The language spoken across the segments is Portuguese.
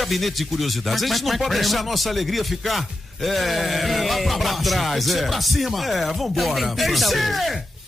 gabinete de curiosidades. A gente não pode deixar a nossa alegria ficar é, é, lá pra, pra trás. É. pra cima. É, vambora.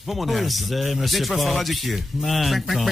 Vamos nessa. Pois é, meu a gente vai Pop. falar de quê? Ah, então,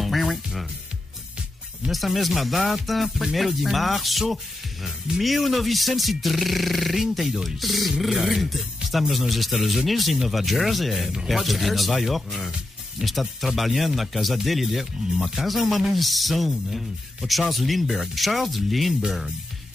nesta mesma data, 1 de março, 1932. Estamos nos Estados Unidos, em Nova Jersey, é, perto de Nova York. Está trabalhando na casa dele, ele é uma casa, uma mansão, né? O Charles Lindbergh. Charles Lindbergh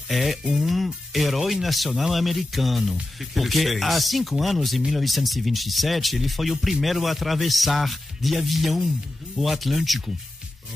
é um herói nacional americano. Que que porque há cinco anos, em 1927, ele foi o primeiro a atravessar de avião o Atlântico.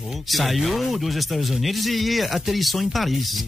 Oh, Saiu legal. dos Estados Unidos e aterrissou em Paris.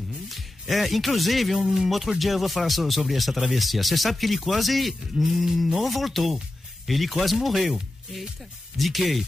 É, inclusive, um outro dia eu vou falar so- sobre essa travessia. Você sabe que ele quase não voltou. Ele quase morreu. Eita. De quê?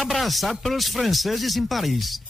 Abraçado pelos franceses em Paris.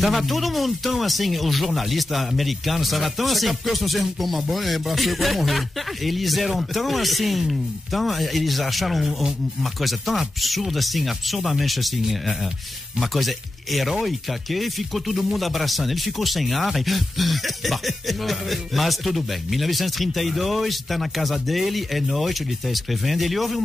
Tava todo mundo tão assim, os jornalistas americanos, tava tão assim. é porque os franceses não tomam banho, aí abraçou e quase morreu. Eles eram tão assim, tão, eles acharam um- um- uma coisa tão absurda assim, absurdamente assim, eh, eh, uma coisa heróica que ficou todo mundo abraçando. Ele ficou sem ar. E... Mas tudo bem. 1932, está na casa dele, é noite, ele está escrevendo, ele ouve um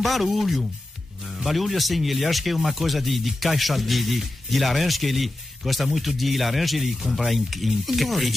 barulho. Barulho assim, ele acha que é uma coisa de, de caixa de, de, de laranja, que ele gosta muito de laranja, ele compra em, em,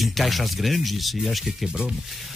em caixas grandes e acho que quebrou.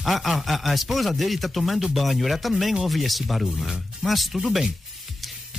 A, a, a- esposa dele está tomando banho, ela também ouve esse barulho. Mas tudo bem.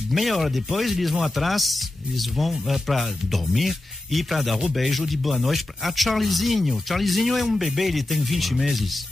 Meia hora depois, eles vão atrás, eles vão para dormir e para dar o beijo de boa noite a Charlezinho. Charlezinho é um bebê, ele tem 20 meses.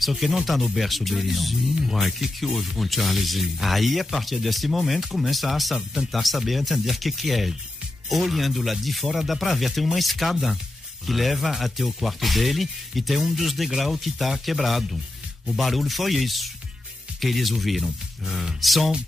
Só que não está no berço dele, não. Uai, o que, que houve com o Charlesinho? Aí, a partir desse momento, começa a sa- tentar saber, entender o que, que é. Olhando lá de fora, dá para ver, tem uma escada que leva até o quarto dele e tem um dos degraus que está quebrado. O barulho foi isso que eles ouviram. São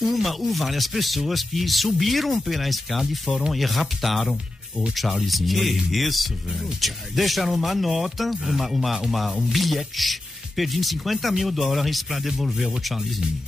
uma ou várias pessoas que subiram pela escada e foram e raptaram o Charlesinho. Que isso, velho. Deixaram uma nota, uma, uma, uma- um bilhete, pedindo 50 mil dólares para devolver o Charlesinho.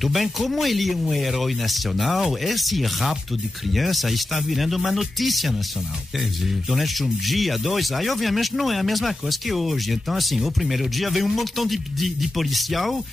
Tudo bem, como ele é um herói nacional, esse rapto de criança está virando uma notícia nacional. Entendi. Durante um dia, dois, aí obviamente não é a mesma coisa que hoje. Então, assim, o primeiro dia vem um montão de, de, de policial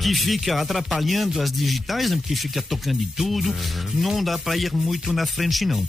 que fica atrapalhando as digitais, né, que fica tocando em tudo. Não dá para ir muito na frente, não.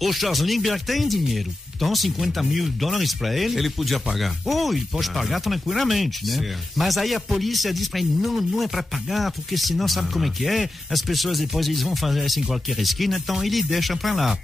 O Charles Lindbergh tem dinheiro. Então, 50 mil dólares para ele. Ele podia pagar. Ou ele pode pagar tranquilamente, né? Certo. Mas aí a polícia diz para ele, não, não é para pagar, porque senão sabe como é que é, as pessoas depois eles vão fazer isso em qualquer esquina, então ele deixa para lá.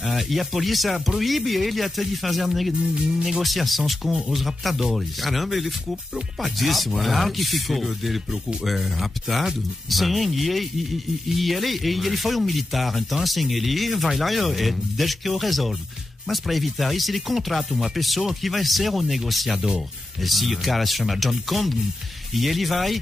Ah, e a polícia proíbe ele até de fazer ne- negociações com os raptadores. Caramba, ele ficou preocupadíssimo, né? Claro que O ficou. filho dele é, raptado. Sim, e, e- e- e ele, e ele foi um militar, então assim, ele vai lá e eu- é, desde que eu resolvo. Mas para evitar isso, ele contrata uma pessoa que vai ser o negociador. Esse cara se chama John Condon. E ele vai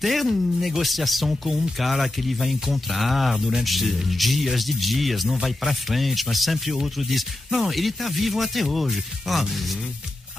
ter negociação com um cara que ele vai encontrar durante dias de dias, não vai para frente, mas sempre outro diz: Não, ele está vivo até hoje. Ah,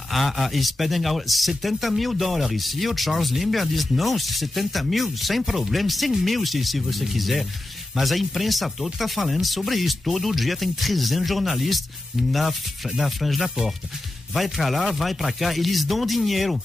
a, a, eles pedem agora 70 mil dólares. E o Charles Lindbergh diz: não, 70 mil, sem problema, 100 mil se, se você quiser. Mas a imprensa toda está falando sobre isso. Todo dia tem 300 jornalistas na, na frente da porta. Vai para lá, vai para cá, eles dão dinheiro.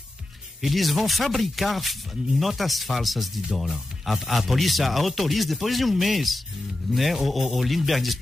Eles vão fabricar notas falsas de dólar. A, a polícia autoriza depois de um mês. Né? O, o, o Lindbergh diz: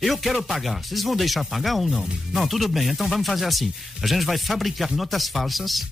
Eu quero pagar. Vocês vão deixar pagar ou não? Não, tudo bem. Então vamos fazer assim: a gente vai fabricar notas falsas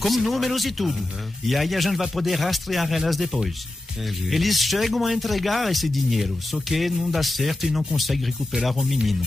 com números e tudo. E aí a gente vai poder rastrear elas depois. Entendi. Eles chegam a entregar esse dinheiro, só que não dá certo e não consegue recuperar o menino.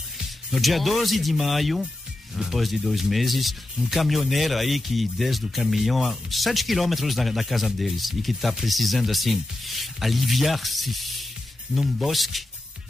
No dia 12 de maio, depois de dois meses, um caminhoneiro aí que desde o caminhão a 7 quilômetros da, da casa deles e que está precisando assim aliviar-se num bosque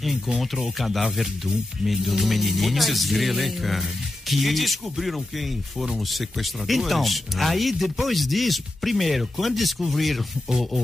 encontra o cadáver do, do, do menininho. Putz, grila, hein, cara? Que- E descobriram quem foram os sequestradores? Então, Ah, aí depois disso, primeiro, quando descobriram o, o,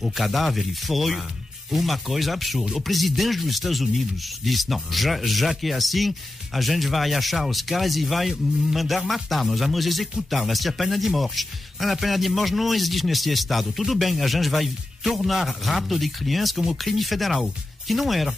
o, o cadáver, foi Ah. Uma coisa absurda. O presidente dos Estados Unidos disse: não, já, já que é assim, a gente vai achar os caras e vai mandar matar, nós vamos executar, vai ser a pena de morte. A pena de morte não existe nesse estado. Tudo bem, a gente vai tornar rapto de crianças como crime federal, que não era.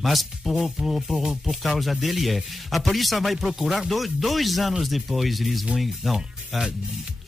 Mas por, por, por, por causa dele é. A polícia vai procurar dois, dois anos depois, eles vão. Não, ah,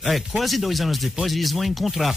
é, quase dois anos depois, eles vão encontrar.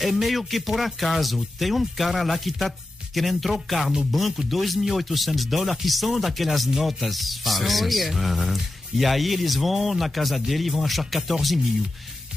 É meio que por acaso. Tem um cara lá que está querendo trocar no banco 2.800 dólares, que são daquelas notas falsas. Olha. E aí eles vão na casa dele e vão achar 14 mil.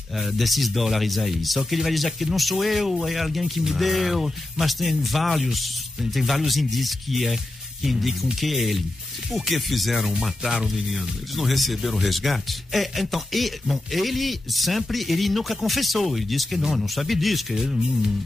eh, desses dólares aí. Só que ele vai dizer que não sou eu, é alguém que me deu, mas tem vários, tem, tem vários indícios que é que indicam que é ele. Por que fizeram, mataram o menino? Eles não receberam resgate? É, então, e- bom, ele sempre, ele nunca confessou, ele disse que não, não sabe disso, que ele,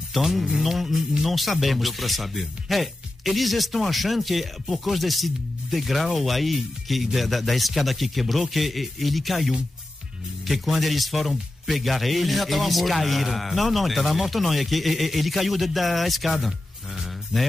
então não, não Não sabemos. deu pra saber. É, eles estão achando que por causa desse degrau aí, que, da, da- da escada que quebrou, que ele caiu. Que quando eles foram pegar ele, já tava eles morto. caíram. Ah, não, não, ele estava morto não, é que ele caiu da, da escada. Né?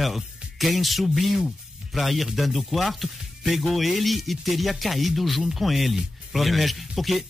Quem subiu para ir dentro do quarto, pegou ele e teria caído junto com ele. Provavelmente, porque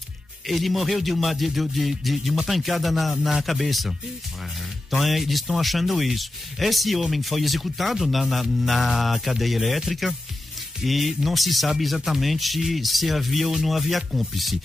ele morreu de uma, de, de, de- de, uma pancada na, na cabeça. Então é, eles estão achando isso. Esse homem foi executado na, na, na cadeia elétrica e não se sabe exatamente se havia ou não havia cúmplice.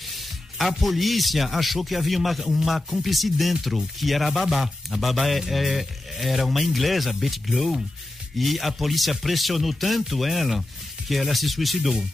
A polícia achou que havia uma, uma cúmplice dentro, que era a babá. A babá é- é- era uma inglesa, Betty Glow, e a polícia pressionou tanto ela que ela se suicidou.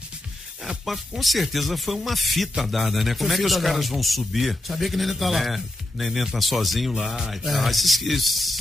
É, com certeza foi uma fita dada, né? Como Foi é que os fita caras dada. vão subir? Sabia que ele tá lá. né? Neném tá sozinho lá e É. tal. Esses- esses-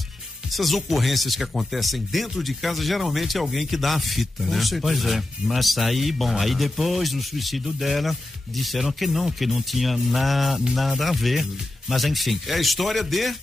essas ocorrências que acontecem dentro de casa, geralmente é alguém que dá a fita, Com né? certeza. Pois é, mas aí, bom, aí depois do suicídio dela, disseram que não, que não tinha na, nada a ver. Mas enfim, É a história de.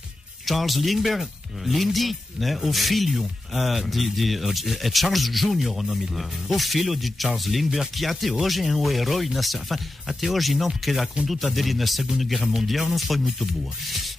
Charles Lindbergh, Lindy, né, o filho ah, de, de- é Charles Jr. o nome dele, o filho de Charles Lindbergh, que até hoje é um herói nessa, enfin, até hoje não, porque a conduta dele na Segunda Guerra Mundial não foi muito boa,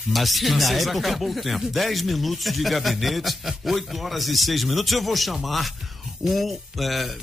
mas que na época acabou o tempo. 10 minutos de gabinete, 8 horas e 6 minutos. Eu vou chamar o. É,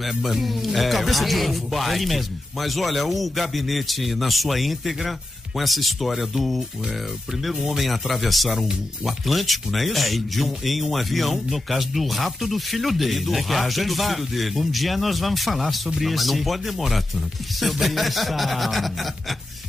é, é, cabeça de ovo. Ele mesmo. Mas olha, o gabinete na sua íntegra, com essa história do é, o primeiro homem a atravessar o, o Atlântico, não é isso? É, de um, em um avião. no caso do rapto do filho dele, E do né, rapto do vai- filho dele. Um dia nós vamos falar sobre Não, mas não pode demorar tanto. sobre essa, essa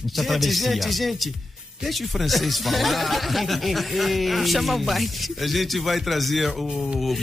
Gente, travessia. gente, gente, deixa o francês falar. Chama o bike. A gente vai trazer o,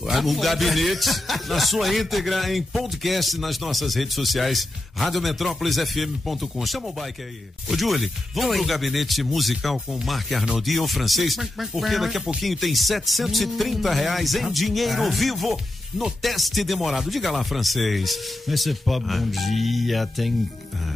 o gabinete na sua íntegra em podcast nas nossas redes sociais, radiometrópolisfm.com. Chama o bike aí. Ô, Julie, vamos Oi. pro gabinete musical com o Marc Arnoldi, o francês, porque daqui a pouquinho tem 730 reais em dinheiro vivo no teste demorado. Diga lá, francês. Esse pop, Ah. bom dia. Tem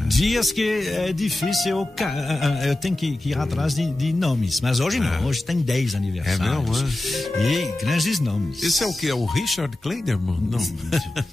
dias que é difícil, eu, ah, ah, eu tenho que, que ir atrás de, de nomes. Mas hoje não, hoje tem 10 aniversários. É mesmo, E grandes nomes. Esse é o que? É o Richard Kleiderman? Não.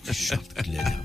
Richard Kleider.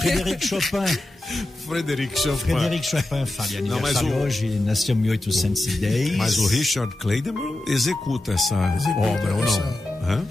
Frédéric Chopin. Frederic Chopin. Frédéric Chopin faz Não, mas aniversário o- hoje, nasceu em 1810. Mas o Richard Kleiderman executa essa Executa obra, ou não? essa- Hã?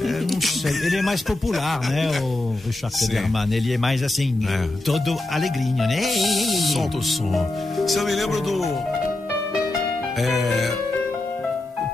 É, não sei, ele é mais popular, né, o Richard Sim. Kleiderman. Ele é mais assim, É. todo alegrinho, né? Solta o som. Você eu me lembro do. É,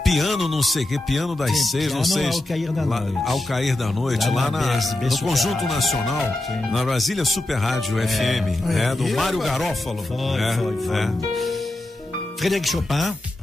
piano, não sei o que, piano das Sim, seis, não piano sei. ao cair da lá, noite. Ao cair da noite, Lá lá, na na, BS, BS no Super Conjunto Rádio. Nacional, Sim. na Brasília Super Rádio FM, né, do E Mário? Garófalo. Foi, né, foi, foi. é. Frédéric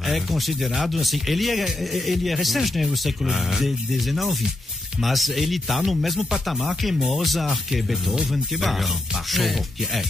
É considerado assim, ele é, ele é recente no século XIX, mas ele está no mesmo patamar que Mozart, que Beethoven, que Bach, Legal. Bach, que é.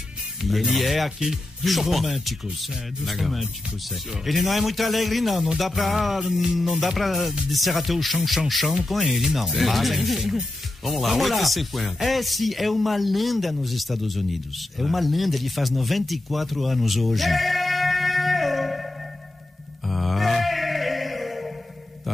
E ele é aquele dos Chopin. românticos, é, dos Legal. românticos. é. Ele não é muito alegre não, não dá para não dá para descer até o chão chão chão com ele não. Mas enfim. Vamos lá, Vamos lá. 8h50. Esse é uma lenda nos Estados Unidos. É uma lenda, ele faz 94 anos hoje. Ah.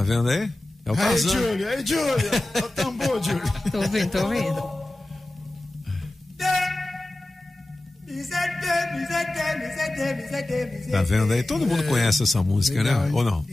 Vendo aí? É o Aí, Tarzan. Júlio, aí, Júlio. O tambor, Júlio. Tô vendo, tô vendo. Tá vendo aí? Todo mundo conhece essa música, né? Ou não?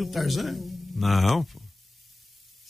O Tarzan? Não, pô.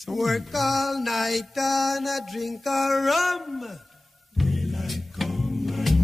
É um- Work all night and drink a rum.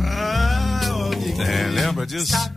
Ah, É, lembra disso? Stop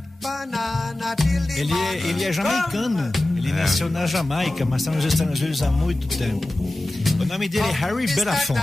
Ele é, ele é jamaicano. Ele nasceu na Jamaica, mas está nos Estados Unidos há muito tempo. O nome dele é Harry Belafonte.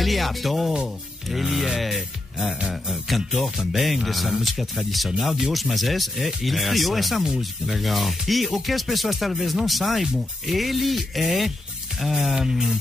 Ele é ator, ele é ah, ah, ah, cantor também dessa música tradicional de hoje, mas é, é- ele Essa. criou essa música. Legal. E o que as pessoas talvez não saibam, ele é. ahm,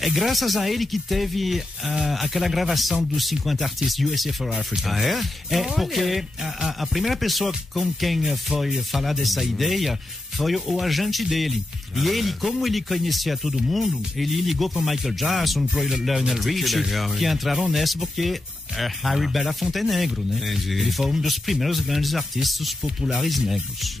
é graças a ele que teve ah, aquela gravação dos 50 artistas USA for Africa. Ah, é? É, porque a, a- primeira pessoa com quem foi falar dessa ideia foi o, o agente dele. E Ah. ele, como ele conhecia todo mundo, ele ligou para Michael Jackson, para Lionel Richie, legal, hein? que entraram nessa porque é, Harry Belafonte é negro, né? Entendi. Ele foi um dos primeiros grandes artistas populares negros.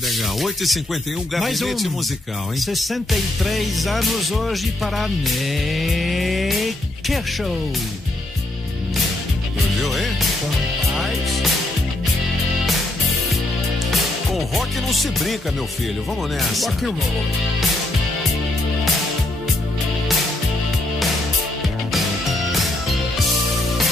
Legal. 8h51, Mais gabinete um. musical, hein? 63 anos hoje para Nick Kershaw. Viu, hein? Com rock não se brinca, meu filho. Vamos nessa. Rock and roll.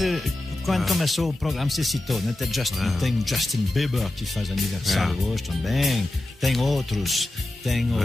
Você, Ah. quando começou o programa, você citou, né? Tem Justin, tem Justin Bieber que faz aniversário É. hoje também. Tem outros. Tem o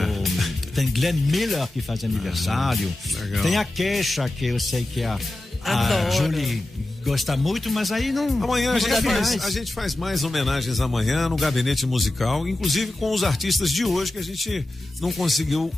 tem Glenn Miller que faz aniversário. Ah, legal. Tem a Queixa que eu sei que a, a. Julie gosta muito, mas aí não. Amanhã a não gente, cabe faz, a gente faz mais homenagens amanhã no gabinete musical, inclusive com os artistas de hoje que a gente não conseguiu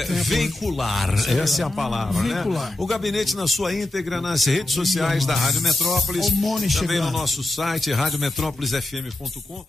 é, veicular. Essa é a palavra, Veicular. né? O gabinete na sua íntegra nas redes sociais da Rádio Metrópolis, também no chegando. nosso site radiometrópolisfm.com.